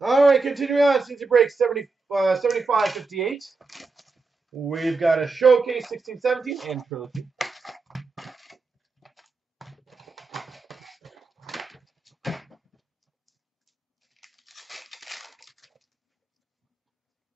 All right, continuing on. Since you break 70, uh, 75 58. We've got a showcase 16 17 and trilogy.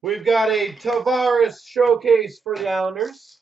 We've got a Tavares showcase for the Islanders.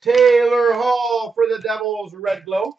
Taylor Hall for the Devils, red glow.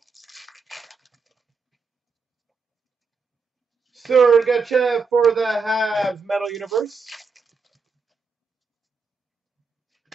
Sergachev for the Habs, Metal Universe.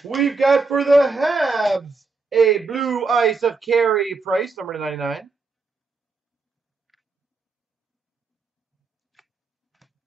We've got for the Habs a blue ice of Carey Price, number 99.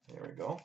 There we go.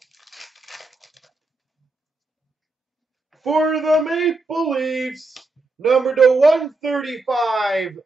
For the Maple Leafs, number to 135,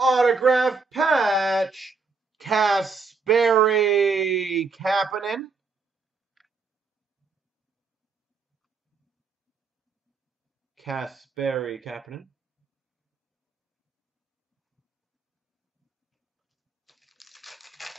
autograph patch, Kasperi Kapanen. Kasperi Kapanen.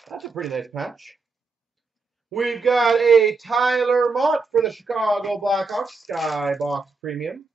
That's a pretty nice patch. We've got a Tyler Motte for the Chicago Blackhawks, Skybox Premium.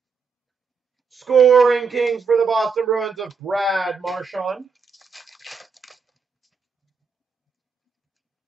Scoring Kings for the Boston Bruins of Brad Marchand.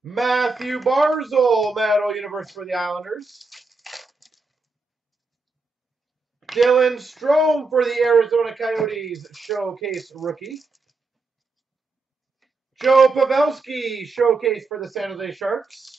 Mathew Barzal, Metal Universe for the Islanders. Dylan Strome for the Arizona Coyotes, Showcase Rookie. Joe Pavelski, Showcase for the San Jose Sharks.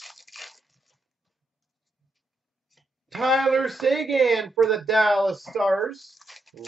Tyler Seguin for the Dallas Stars,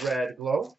Red Glow.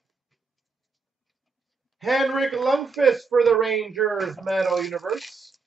Henrik Lundqvist for the Rangers, Metal Universe.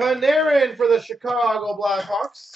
Panarin for the Chicago Blackhawks,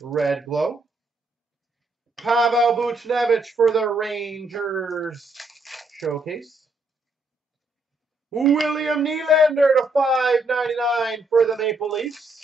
Red Glow. Pavel Buchnevich for the Rangers Showcase. William Nylander to 5.99 for the Maple Leafs.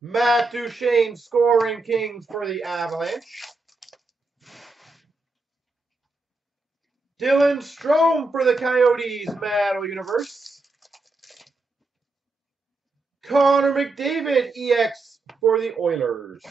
Matt Duchene scoring Kings for the Avalanche. Dylan Strome for the Coyotes Metal Universe. Connor McDavid EX for the Oilers.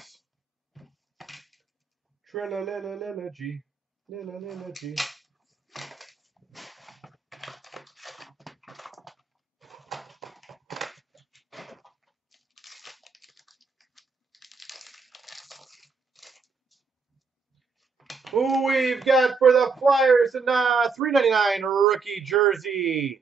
Who we've got for the Flyers and uh, 399 rookie jersey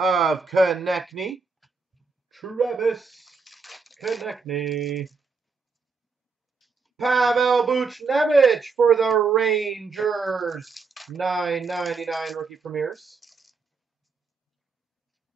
of Konecny. Travis Konecny. Pavel Buchnevich for the Rangers. 9.99 rookie premieres.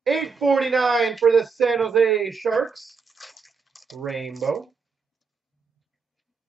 8.49 for the San Jose Sharks. Rainbow.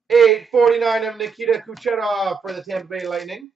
849 of Nikita Kucherov for the Tampa Bay Lightning.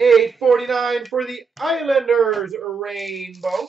Eight forty nine for the Islanders Rainbow.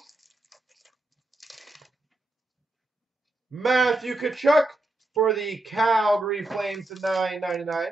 Matthew Tkachuk for the Calgary Flames to nine ninety nine.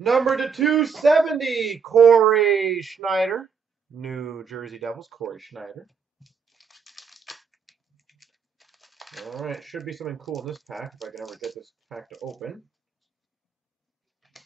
Number to 270, Cory Schneider. New Jersey Devils, Cory Schneider. All right, should be something cool in this pack if I can ever get this pack to open.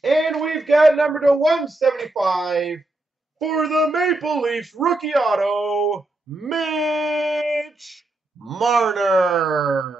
And we've got number to 175 for the Maple Leafs rookie auto, Mitch Marner.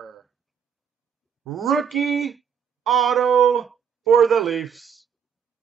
Rookie auto for the Leafs,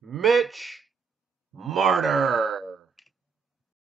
Mitch Marner.